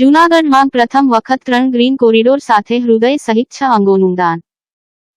જૂનાગઢમાં પ્રથમ વખત ત્રણ ગ્રીન કોરિડોર સાથે હૃદય સહિત છ અંગોનું દાન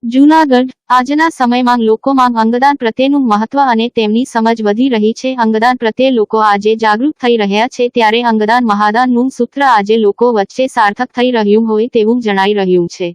જૂનાગઢ, આજના સમયમાં લોકોમાં અંગદાન પ્રત્યેનું મહત્વ અને તેમની સમજ વધી રહી છે. અંગદાન પ્રત્યે લોકો આજે જાગૃત થઈ રહ્યા છે ત્યારે અંગદાન મહાદાનનું સૂત્ર આજે લોકો વચ્ચે સાર્થક થઈ રહ્યું હોય તેવું જણાઈ રહ્યું છે.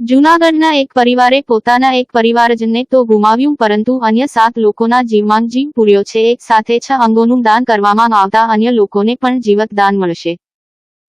જૂનાગઢના એક પરિવારે પોતાના એક પરિવારજનને તો ગુમાવ્યું પરંતુ અન્ય સાત લોકોના જીવમાં જીવ પૂર્યો છે. એક સાથે છ અંગોનું દાન કરવામાં આવતા અન્ય લોકોને પણ જીવત દાન મળશે.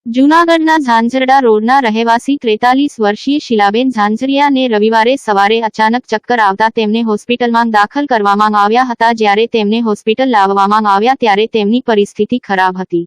જૂનાગઢના ઝાંઝરડા રોડના રહેવાસી ત્રેતાલીસ વર્ષીય શિલાબેન ઝાંઝરિયાને રવિવારે સવારે અચાનક ચક્કર આવતા તેમને હોસ્પિટલમાં દાખલ કરવામાં આવ્યા હતા. જ્યારે તેમને હોસ્પિટલ લાવવામાં આવ્યા ત્યારે તેમની પરિસ્થિતિ ખરાબ હતી.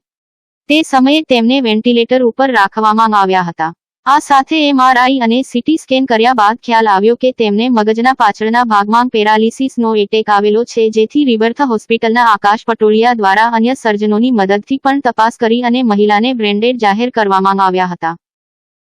તે સમયે તેમને વેન્ટિલેટર ઉપર રાખવામાં આવ્યા હતા. આ સાથે એમઆરઆઈ અને સીટી સ્કેન કર્યા બાદ ખ્યાલ આવ્યો કે તેમને મગજના પાછળના ભાગમાં પેરાલિસિસનો એટેક આવેલો છે, જેથી રિબર્થ હોસ્પિટલના આકાશ પટોળિયા દ્વારા અન્ય સર્જનોની મદદથી પણ તપાસ કરી અને મહિલાને બ્રેન્ડેડ જાહેર કરવામાં આવ્યા હતા.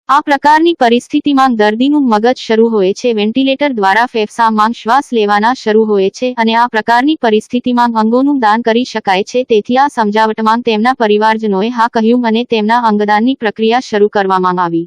આ પ્રકારની પરિસ્થિતિમાં દર્દીનું મગજ શરૂ હોય છે, વેન્ટિલેટર દ્વારા ફેફસામાં શ્વાસ લેવાના શરૂ હોય છે અને આ પ્રકારની પરિસ્થિતિમાં અંગોનું દાન કરી શકાય છે, તેથી આ સમજાવટમાં તેમના પરિવારજનોએ હા કહ્યું અને તેમના અંગદાનની પ્રક્રિયા શરૂ કરવામાં આવી.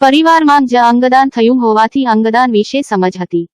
પરિવારમાં જ અંગદાન થયું હોવાથી અંગદાન વિશે સમજ હતી.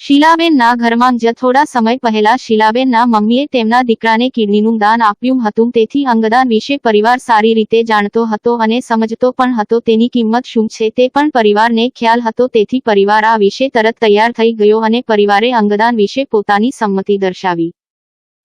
શીલાબેનના ઘરમાં જ થોડા સમય પહેલા શીલાબેનના મમ્મીએ તેમના દીકરાને કિડનીનું દાન આપ્યું હતું, તેથી અંગદાન વિશે પરિવાર સારી રીતે જાણતો હતો અને સમજતો પણ હતો તેની કિંમત શું છે તે પણ પરિવારને ખ્યાલ હતો, તેથી પરિવાર આ વિશે તરત તૈયાર થઈ ગયો અને પરિવારે અંગદાન વિશે પોતાની સંમતિ દર્શાવી.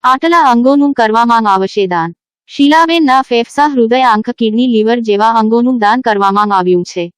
આટલા અંગોનું કરવામાં આવશે દાન. શીલાબેનના ફેફસા હૃદય, આંખ, કિડની, લીવર જેવા અંગોનું દાન કરવામાં આવ્યું છે.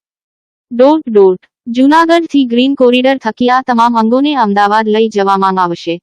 ડોટ ડોટ જૂનાગઢથી ગ્રીન કોરિડોર થકી આ તમામ અંગોને અમદાવાદ લઈ જવામાં આવશે.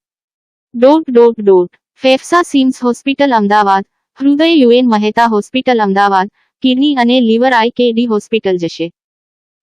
ડોટ ડોટ ડોટ ફેફસા સિમ્સ હોસ્પિટલ અમદાવાદ. હૃદય UN Mehta hospital Ahmedabad. Kidney અને લીવર આઈકેડી હોસ્પિટલ જશે.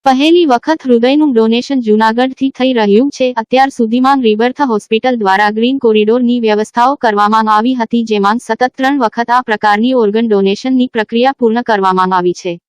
પહેલી વખત હૃદયનું ડોનેશન જૂનાગઢથી થઈ રહ્યું છે. અત્યાર સુધીમાં રિબર્થ હોસ્પિટલ દ્વારા ગ્રીન કોરિડોરની વ્યવસ્થાઓ કરવામાં આવી હતી, જેમાં સતત ત્રણ વખત આ પ્રકારની ઓર્ગન ડોનેશનની પ્રક્રિયા પૂર્ણ કરવામાં આવી છે.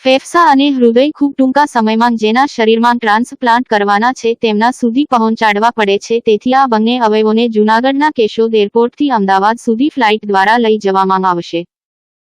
ફેફસા અને હૃદય ખૂબ ટૂંકા સમયમાં જેના શરીરમાં ટ્રાન્સપ્લાન્ટ કરવાના છે, તેમના સુધી પહોંચાડવા પડે છે. તેથી આ બંને અવયવોને જૂનાગઢના કેશોદ એરપોર્ટથી અમદાવાદ સુધી ફ્લાઇટ દ્વારા લઈ જવામાં આવશે.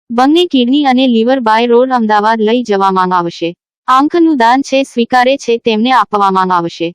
બંને કિડની અને લીવર બાય રોડ અમદાવાદ લઈ જવામાં આવશે. આંખનું દાન છે, સ્વીકારે છે, તેમને આપવામાં આવશે.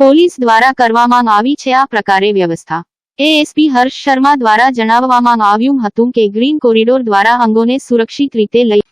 પોલીસ દ્વારા કરવામાં આવી છે આ પ્રકારે વ્યવસ્થા. એએસપી હર્ષ શર્મા દ્વારા જણાવવામાં આવ્યું હતું કે ગ્રીન કોરિડોર દ્વારા અંગોને સુરક્ષિત રીતે લઈ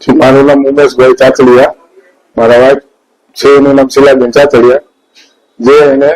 જી, મારું નામ ઉમેશભાઈ ચાચડિયા મારા વાઇફ છે એનું નામ શીલાબેન ચાચડિયા જે એને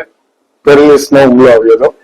પેરલિસ નો હુમલો આવ્યો હતો.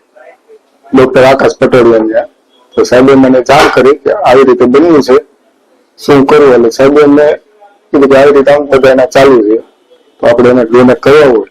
ડોક્ટર આકાશ પટોડિયા ત્યાં. તો સાહેબે મને જાણ કરી કે આવી રીતે બન્યું છે. શું કરવું? એટલે સાહેબે એમને કીધું કે આવી રીતે આમ બધા એના ચાલુ છે. તો આપણે એને ડોનેટ કરવા હોય.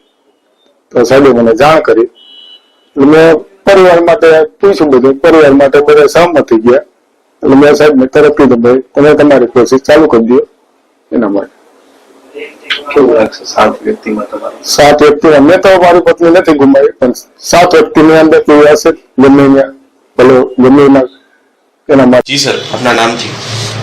તો સાહેબે મને જાણ કરી. મેં પરિવાર માટે પૂછ્યું બધું. પરિવાર માટે બધા સહમત થઈ ગયા. એટલે મેં સાહેબને તરત કીધું ભાઈ તમે તમારી પ્રોસેસ ચાલુ કરી દો એના માટે. સાત વ્યક્તિમાં વ્યક્તિ મેં તો મારી પત્ની નથી ગુમાવી પણ સાત વ્યક્તિની અંદર કોઈ હશે ગમે ત્યાં ભલે ગમે એના માટે. જી સર આપના નામથી.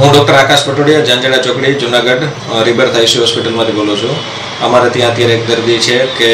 હું ડૉક્ટર આકાશ પટોડિયા જાંજડા ચોકડી જુનાગઢ રિબર્થ આઈસી હોસ્પિટલમાંથી બોલું છું. અમારે ત્યાં અત્યારે એક દર્દી છે કે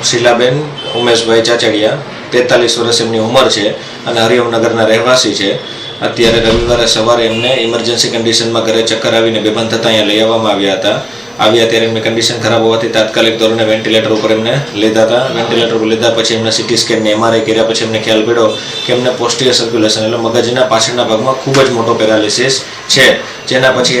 શીલાબેન ઉમેશભાઈ ચાચડિયા તેતાલીસ વર્ષ એમની ઉંમર છે અને હરિયમનગરના રહેવાસી છે. અત્યારે રવિવારે સવારે એમને ઇમરજન્સી કન્ડિશનમાં ઘરે ચક્કર આવીને બેભાન થતાં અહીંયા લઈ આવવામાં આવ્યા હતા. આવ્યા ત્યારે એમની કન્ડિશન ખરાબ હોવાથી તાત્કાલિક ધોરણે વેન્ટિલેટર ઉપર એમને લીધા હતા. વેન્ટિલેટર ઉપર લીધા પછી એમને સિટી સ્કેન ને એમઆરઆઈ કર્યા પછી એમને ખ્યાલ પડ્યો કે એમને પોસ્ટિયર સર્ક્યુલેશન એટલે મગજના પાછળના ભાગમાં ખૂબ જ મોટો પેરાલિસિસ છે. જેના પછી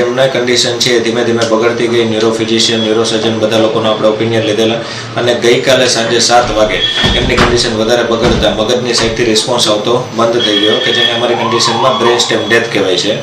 એમને કન્ડિશન છે, ધીમે ધીમે બગડતી ગઈ. ન્યુરોફિઝિશિયન ન્યુરોસર્જન બધા લોકોનો આપણે ઓપિનિયન લીધેલા. અને ગઈકાલે સાંજે સાત વાગે એમની કન્ડિશન વધારે બગડતા મગજની સાઈડથી રિસ્પોન્સ આવતો બંધ થઈ ગયો, કે જેને અમારી કન્ડિશનમાં બ્રેન સ્ટેમ ડેથ કહેવાય છે.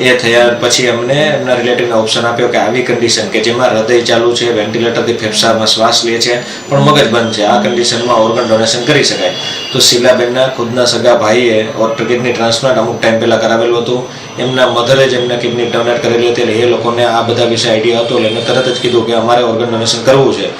એ થયા પછી અમને એમના રિલેટિવને ઓપ્શન આપ્યો કે આવી કન્ડિશન કે જેમાં હૃદય ચાલુ છે વેન્ટિલેટરથી ફેફસામાં શ્વાસ લે છે પણ મગજ બંધ છે. આ કન્ડિશનમાં ઓર્ગન ડોનેશન કરી શકાય. તો શીલાબેનના ખુદના સગા ભાઈએ ઓર્ટર કિડની ટ્રાન્સપ્લાન્ટ અમુક ટાઈમ પહેલાં કરાવેલું હતું. એમના મધરે જ એમને કિડની ડોનેટ કરેલી હતી એટલે એ લોકોને આ બધા વિશે આઈડિયા હતો એટલે એમને તરત જ કીધું કે અમારે ઓર્ગન ડોનેશન કરવું છે.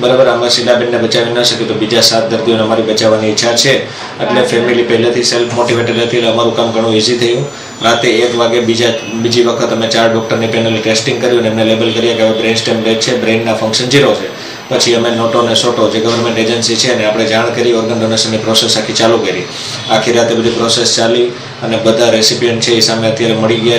બરાબર અમે શીલાબેનને બચાવી ન શક્યું તો બીજા સાત દર્દીઓને અમારી બચાવવાની ઈચ્છા છે. એટલે ફેમિલી પહેલેથી સેલ્ફ મોટિવેટેડ હતી એટલે અમારું કામ ઘણું ઇઝી થયું. રાતે એક વાગે બીજા બીજી વખત અમે ચાર ડૉક્ટરની પેનલ ટેસ્ટિંગ કર્યું અને એમને લેબલ કર્યા કે હવે બ્રેન સ્ટેમ ડેડ છે બ્રેનના ફંક્શન ઝીરો છે. પછી અમે નોટો અને સોટો, જે ગવર્મેન્ટ એજન્સી છે અને આપણે જાણ કરી ઓર્ગન ડોનેશનની પ્રોસેસ આખી ચાલુ કરી. આખી રાતે બધી પ્રોસેસ ચાલી અને બધા રેસિપિયન્ટ છે એ સામે અત્યારે મળી ગયા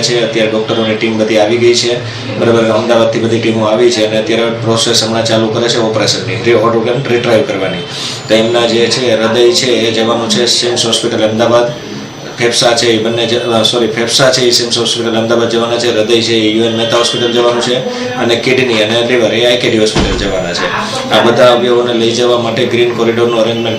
છે. અત્યારે ડૉક્ટરોની ટીમ બધી આવી ગઈ છે. બરાબર, અમદાવાદથી બધી ટીમો આવી છે અને અત્યારે પ્રોસેસ હમણાં ચાલુ કરે છે ઓપરેશનની રી ઓર્ગન રિટ્રાઈવ કરવાની. તો એમના જે છે, હૃદય છે, એ જવાનું છે સિમ્સ હોસ્પિટલ અમદાવાદ. ફેફસા છે, એ બંને સોરી ફેફસા છે, એ સિમ્સ હોસ્પિટલ અમદાવાદ જવાના છે, હૃદય છે, એ યુએન મહેતા હોસ્પિટલ જવાનું છે અને કિડની અને લીવર એ આઈકેડી હોસ્પિટલ જવાના છે. આ બધા અવયવોને લઈ જવા માટે ગ્રીન કોરિડોરનું અરેન્જમેન્ટ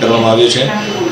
કરવામાં આવ્યું છે.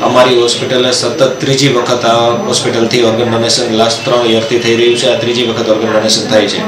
અમારી હોસ્પિટલે સતત ત્રીજી વખત આ હોસ્પિટલથી ઓર્ગન ડોનેશન લાસ્ટ ત્રણ યરથી થઈ રહ્યું છે. આ ત્રીજી વખત ઓર્ગન ડોનેશન થાય છે.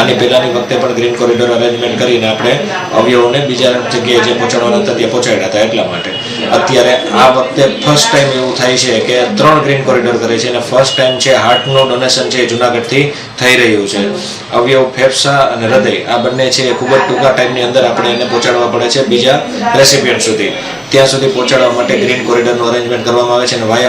આની પહેલાની વખતે પણ ગ્રીન કોરિડોર અરેન્જમેન્ટ કરીને આપણે અવયવોને બીજા જગ્યાએ જે પહોંચાડવાના હતા ત્યાં પહોંચાડ્યા હતા એટલા માટે. અત્યારે આ વખતે ફર્સ્ટ ટાઈમ એવું થાય છે કે ત્રણ ગ્રીન કોરિડોર કરે છે અને ફર્સ્ટ ટાઈમ છે હાર્ટનું ડોનેશન છે જુનાગઢથી થઈ રહ્યું છે. અવયવ, ફેફસા અને હૃદય આ બંને છે ખૂબ જ ટૂંકા ટાઈમની અંદર આપણે એને પહોંચાડવા પડે છે બીજા રેસિપિયન્ટ સુધી. ત્યાં સુધી પહોંચાડવા માટે ગ્રીન કોરિડોરનું અરેન્જમેન્ટ કરવામાં આવે છે અને વાયા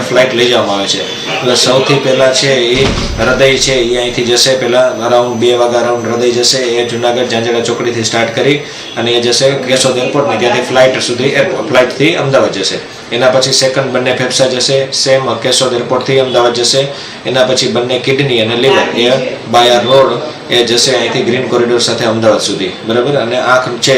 ફ્લાઇટ લઈ જવામાં આવે છે. એટલે સૌથી પહેલાં છે એ હૃદય છે, એ અહીંથી જશે. પહેલાં અરાઉન્ડ બે વાગ્યા અરાઉન્ડ હૃદય જશે. એ જુનાગઢ ઝાંઝડા ચોકડીથી સ્ટાર્ટ કરી અને એ જશે કેશોદ એરપોર્ટ ને ત્યાંથી ફ્લાઇટ સુધી એરપોર્ટ ફ્લાઇટથી અમદાવાદ જશે. એના પછી સેકન્ડ બંને ફેફસા જશે સેમ કેશોદ એરપોર્ટથી અમદાવાદ જશે. એના પછી બંને કિડની અને લીવર એ બાય રોડ એ જશે અહીંથી ગ્રીન કોરિડોર સાથે અમદાવાદ સુધી. બરાબર? અને આંખ છે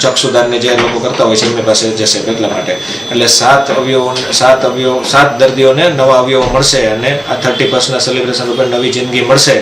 ચક્ષુદાનને જે લોકો કરતા હોય છે, એમની પાસે જશે એટલા માટે. એટલે સાત અવયવો, સાત અવયવ, સાત દર્દીઓને નવા અવયવો મળશે અને આ થર્ટી પર્સના સેલિબ્રેશન ઉપર નવી જિંદગી મળશે.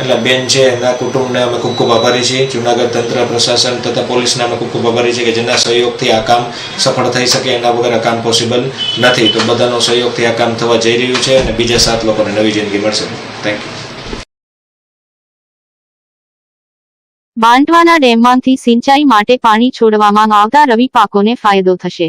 એટલે બેન છે, એના કુટુંબને અમે ખૂબ ખૂબ આભારી છીએ. જુનાગઢ તંત્ર, પ્રશાસન તથા પોલીસને અમે ખૂબ ખૂબ આભારી છીએ કે જેના સહયોગથી આ કામ સફળ થઈ શકે. એના વગર આ કામ પોસિબલ નથી. તો બધાનો સહયોગથી આ કામ થવા જઈ રહ્યું છે અને બીજા સાત લોકોને નવી જિંદગી મળશે. થેન્ક યુ બાંટવાના ડેમમાંથી સિંચાઈ માટે પાણી છોડવામાં આવતા રવિ પાકોને ફાયદો થશે.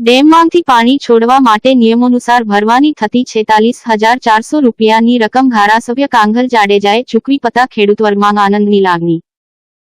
ડેમમાંથી પાણી છોડવા માટે નિયમોનુસાર ભરવાની થતી છેતાલીસ હજાર ચારસો રૂપિયાની રકમ ધારાસભ્ય કાંગલ જાડેજાએ ચૂકવી પતા ખેડૂત વર્ગમાં આનંદની લાગણી.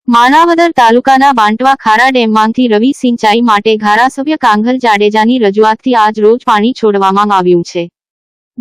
માણાવદર તાલુકાના બાંટવા ખારા ડેમમાંથી રવિ સિંચાઈ માટે ધારાસભ્ય કાંગલ જાડેજાની રજૂઆતથી આજ રોજ પાણી છોડવામાં આવ્યું છે.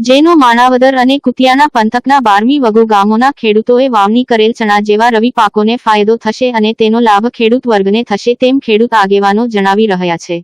જેનો માણાવદર અને કુતિયાના પંથકના બારમી વગુ ગામોના ખેડૂતોએ વાવણી કરેલ ચણા જેવા રવિ પાકોને ફાયદો થશે અને તેનો લાભ ખેડૂત વર્ગને થશે તેમ ખેડૂત આગેવાનો જણાવી રહ્યા છે.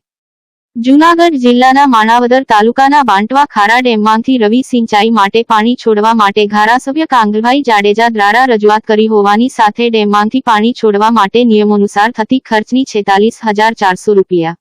જૂનાગઢ જિલ્લાના માણાવદર તાલુકાના બાંટવા ખારા ડેમમાંથી રવિ સિંચાઈ માટે પાણી છોડવા માટે ધારાસભ્ય કાંગલભાઈ જાડેજા દ્વારા રજૂઆત કરી હોવાની સાથે ડેમમાંથી પાણી છોડવા માટે નિયમોનુસાર થતી ખર્ચની છેતાલીસ રૂપિયા.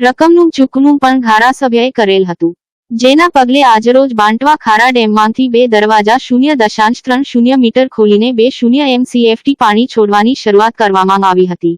રકમનું ચૂકવું પણ ધારાસભ્યએ કરેલ હતું. જેના પગલે આજરોજ બાંટવા ખારા ડેમમાંથી બે દરવાજા શૂન્ય દશાંશ ત્રણ શૂન્ય મીટર ખોલીને બે શૂન્ય એમસીએફટી પાણી છોડવાની શરૂઆત કરવામાં આવી હતી.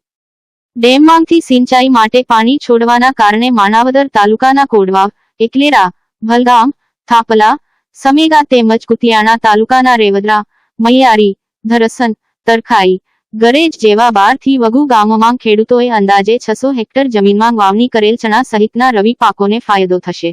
ડેમમાંથી સિંચાઈ માટે પાણી છોડવાના કારણે માણાવદર તાલુકાના કોડવાવ, એકલેરા, ભલગામ, થાપલા, સમેગા તેમજ કુતિયાણા તાલુકાના રેવદરા, મૈયારી, ધરસન, તરખાઈ, ગરેજ જેવા બારથી વધુ ગામોમાં ખેડૂતોએ અંદાજે છસો હેક્ટર જમીનમાં વાવણી કરેલ ચણા સહિતના રવિ પાકોને ફાયદો થશે.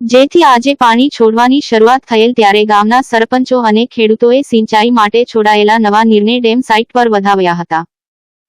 જેથી આજે પાણી છોડવાની શરૂઆત થયેલ ત્યારે ગામના સરપંચો અને ખેડૂતોએ સિંચાઈ માટે છોડાયેલા નવા નિર્ણય ડેમ સાઇટ પર વધાવ્યા હતા.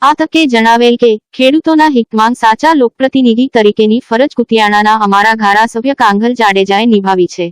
આ તકે જણાવેલ કે, ખેડૂતોના હિતમાં સાચા લોકપ્રતિનિધિ તરીકેની ફરજ કુતિયાણાના અમારા ધારાસભ્ય કાંગલ જાડેજાએ નિભાવી છે.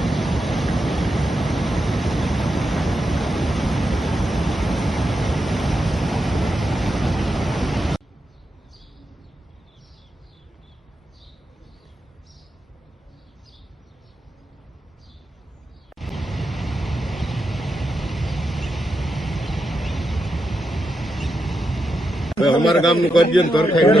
અમારા ગામનું કરજો ને તરખાઈ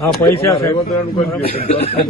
હા પૈસા છે.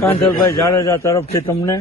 કાંધલભાઈ જાડેજા તરફથી તમને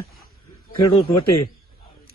ખેડૂત વતી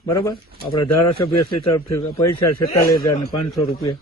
બરાબર? આપણે ધારાસભ્ય શ્રી તરફથી પૈસા છેતાલીસ હજાર ને પાંચસો રૂપિયા.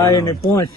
આ એની પહોંચ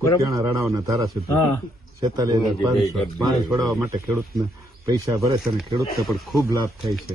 રાણાઓના ધારાસભ્ય. હા. છેતાલીસ હજાર પાંચસો. પાણી છોડાવવા માટે ખેડૂતને પૈસા ભરે છે અને ખેડૂતને પણ ખૂબ લાભ થાય છે.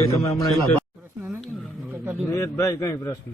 એ તમે હમણાં ભાઈ કઈ પ્રશ્ન?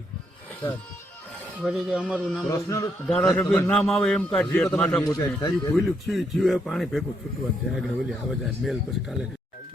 ધારાસભ્ય નામ આવે એમ કાઢીએ માથાકૂટ નહીં. પાણી ભેગું છૂટવા છે આગળ ઓલી આવે જાય. મેલ પછી કાલે.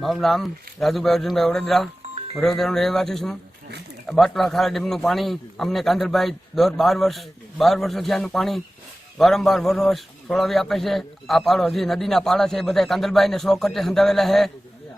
મારું નામ રાજુભાઈ અર્જુનભાઈ વડોદરા. વડોદરાનો રહેવાસી છું બાટલા ખારા ડેમનું પાણી અમને કાંધલભાઈ દર બાર વર્ષ બાર વર્ષ આનું પાણી વારંવાર વર્ષ છોડાવી આપે છે. આ પાડો હજી નદીના પાડા છે. બધા કાંદલભાઈ ને સો કટ્ટે સંધાવેલા છે.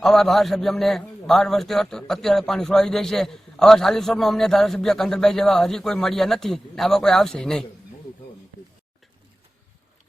આવા સભ્ય અમને બાર વર્ષથી અત્યારે પાણી છોડાવી દે છે. આવા સાલેશ્વરમાં અમને ધારાસભ્ય કંદરભાઈ જેવા હજી કોઈ મળ્યા નથી આવા કોઈ આવશે નહીં.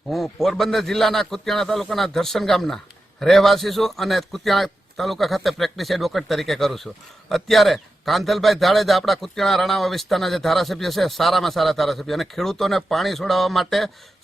હું પોરબંદર જિલ્લાના કુતિયાણા તાલુકાના દર્શન ગામના રહેવાસી છું અને કુતિયાણા તાલુકા ખાતે પ્રેક્ટિસ એડવોકેટ તરીકે કરું છું. અત્યારે કાંધલભાઈ જાડેજા આપણા કુતિયાણા રાણાવા વિસ્તારના જે ધારાસભ્ય છે, સારામાં સારા ધારાસભ્ય અને ખેડૂતોને પાણી છોડાવવા માટે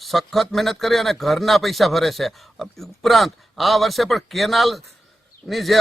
સખત મહેનત કરી અને ઘરના પૈસા ભરે છે. ઉપરાંત આ વર્ષે પણ કેનાલની જે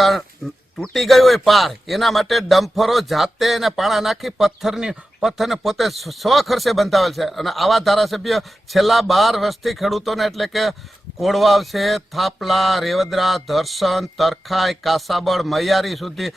તૂટી ગયો હોય પાર. એના માટે ડમ્ફરો જાતે એને પાણા નાખી પથ્થરની, પથ્થરને પોતે સ્વ ખર્ચે બંધાવેલ છે. અને આવા ધારાસભ્ય છેલ્લા બાર વર્ષથી ખેડૂતોને એટલે કે કોડવાવ છે, થાપલા, રેવદરા, ધરસન, તરખાઈ, કાસાબળ, મૈયારી સુધી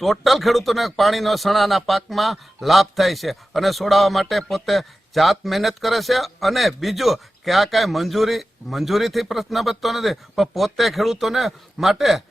ટોટલ ખેડૂતોને પાણીનો સણાના પાકમાં લાભ થાય છે. અને છોડાવવા માટે પોતે જાત મહેનત કરે છે. અને બીજું કે આ કાંઈ મંજૂરી, મંજૂરીથી પ્રશ્ન બચતો નથી, પણ પોતે ખેડૂતોને માટે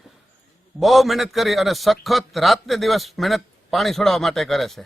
બહુ મહેનત કરી અને સખત રાત ને દિવસ મહેનત પાણી છોડાવવા માટે કરે છે.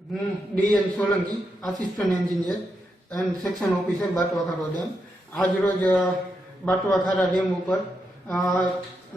હું D Solanki assistant engineer and section officer Batvakhara dam આજરોજ બાટવાખારા ડેમ ઉપર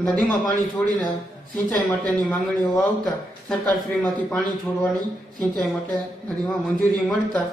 નદીમાં પાણી છોડીને સિંચાઈ માટેની માંગણીઓ આવતા સરકારશ્રીમાંથી પાણી છોડવાની સિંચાઈ માટે નદીમાં મંજૂરી મળતા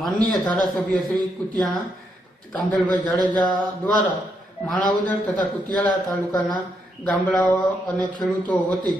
માનનીય ધારાસભ્ય શ્રી કુતિયાણા કાંદલભાઈ જાડેજા દ્વારા માણાવદર તથા કુતિયાળા તાલુકાના ગામડાઓ અને ખેડૂતો વતી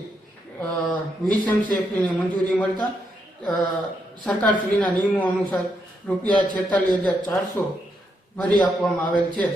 વીસ એમસીએફટીની મંજૂરી મળતા સરકારશ્રીના નિયમો અનુસાર રૂપિયા છેતાલીસ હજાર ચારસો ભરી આપવામાં આવેલ છે.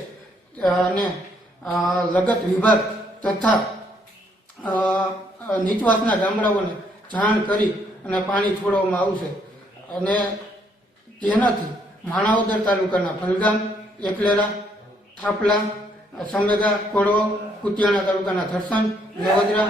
અને લગત વિભાગ તથા નીચવાસના ગામડાઓને જાણ કરી અને પાણી છોડવામાં આવશે. અને જેનાથી માણાવદર તાલુકાના ભલગામ, એકલેરા, થાપલા સમેગા કોળવો, કુતિયાણા તાલુકાના ધરસણ લેવદરા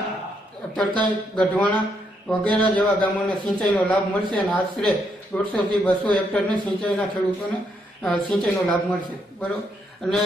તરકાઈ ગઢવાણા વગેરે જેવા ગામોને સિંચાઈનો લાભ મળશે અને આશરે દોઢસોથી બસો હેક્ટરને સિંચાઈના ખેડૂતોને સિંચાઈનો લાભ મળશે. બરાબર? અને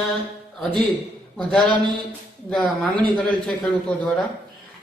હજી વધારાની માંગણી કરેલ છે ખેડૂતો દ્વારા,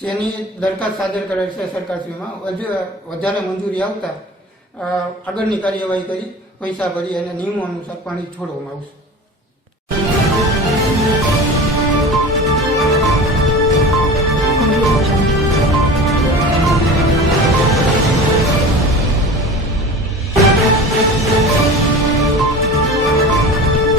જેની દરખાસ્ત સાદર કરેલ છે સરકારશ્રીમાં વધુ વધારે મંજૂરી આવતા આગળની કાર્યવાહી કરી, પૈસા ભરી અને નિયમો અનુસાર પાણી છોડવામાં આવશે.